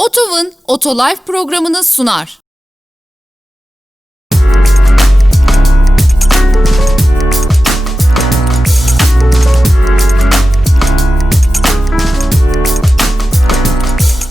Otov'un Otolife programını sunar.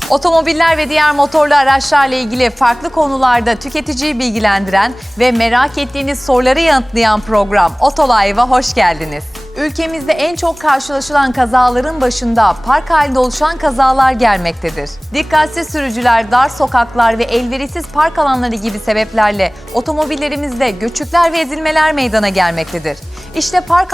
Otomobiller ve diğer motorlu araçlarla ilgili farklı konularda tüketiciyi bilgilendiren ve merak ettiğiniz soruları yanıtlayan program Otolive'a hoş geldiniz. Ülkemizde en çok karşılaşılan kazaların başında park halinde oluşan kazalar gelmektedir. Dikkatsiz sürücüler, dar sokaklar ve elverişsiz park alanları gibi sebeplerle otomobillerimizde göçükler ve ezilmeler meydana gelmektedir. İşte park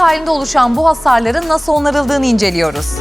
halinde oluşan bu hasarların nasıl onarıldığını inceliyoruz.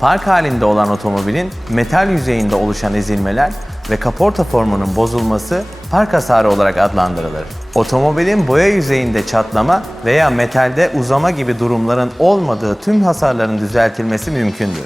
Park halinde olan otomobilin metal yüzeyinde oluşan ezilmeler ve kaporta formunun bozulması park hasarı olarak adlandırılır. Otomobilin boya yüzeyinde çatlama veya metalde uzama gibi durumların olmadığı tüm hasarların düzeltilmesi mümkündür.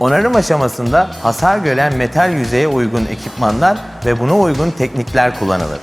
Onarım aşamasında hasar gören metal yüzeye uygun ekipmanlar ve buna uygun teknikler kullanılır.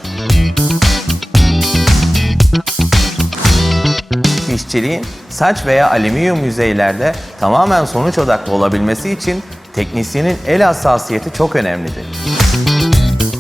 İşçiliğin saç veya alüminyum yüzeylerde tamamen sonuç odaklı olabilmesi için teknisyenin el hassasiyeti çok önemlidir.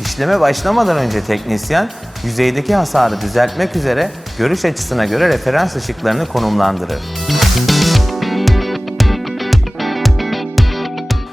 İşleme başlamadan önce teknisyen yüzeydeki hasarı düzeltmek üzere görüş açısına göre referans ışıklarını konumlandırır.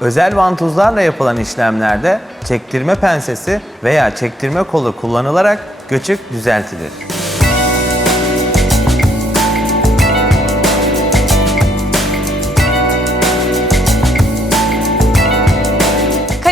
Özel vantuzlarla yapılan işlemlerde çektirme pensesi veya çektirme kolu kullanılarak göçük düzeltilir.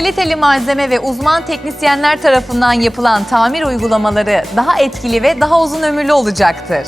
Kaliteli malzeme ve uzman teknisyenler tarafından yapılan tamir uygulamaları daha etkili ve daha uzun ömürlü olacaktır.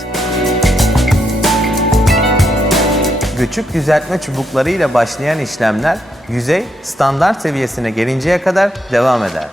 Göçük düzeltme çubukları ile başlayan işlemler yüzey standart seviyesine gelinceye kadar devam eder.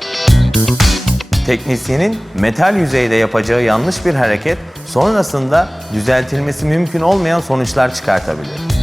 Teknisyenin metal yüzeyde yapacağı yanlış bir hareket sonrasında düzeltilmesi mümkün olmayan sonuçlar çıkartabilir.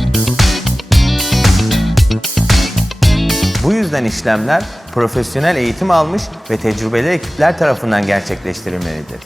Yüzden işlemler profesyonel eğitim almış ve tecrübeli ekipler tarafından gerçekleştirilmelidir.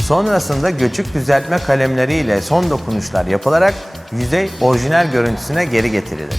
Sonrasında göçük düzeltme kalemleri ile son dokunuşlar yapılarak yüzey orijinal görüntüsüne geri getirilir.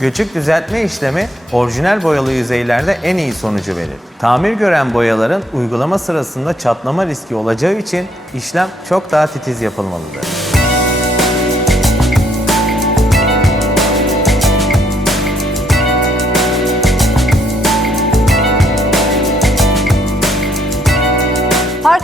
Göçük düzeltme işlemi orijinal boyalı yüzeylerde en iyi sonucu verir. Tamir gören boyaların uygulama sırasında çatlama riski olacağı için işlem çok daha titiz yapılmalıdır.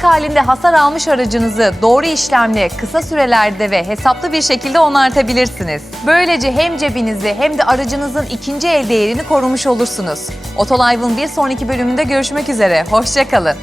Park halinde hasar almış aracınızı doğru işlemle kısa sürelerde ve hesaplı bir şekilde onartabilirsiniz. Böylece hem cebinizi hem de aracınızın ikinci el değerini korumuş olursunuz. Otolive'ın bir sonraki bölümünde görüşmek üzere. Hoşçakalın.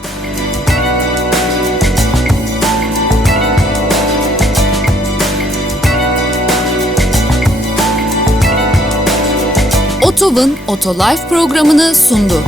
Otov'un Otolife programını sundu.